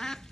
Ah.